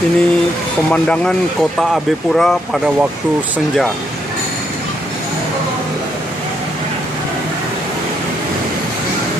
Ini pemandangan kota Abepura pada waktu senja.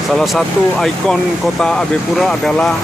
Salah satu ikon kota Abepura adalah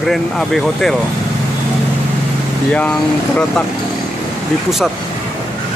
Grand Abe Hotel yang terletak di pusat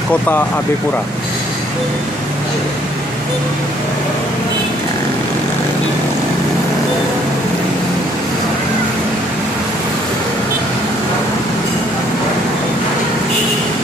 kota Abepura.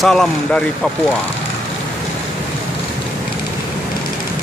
Salam dari Papua.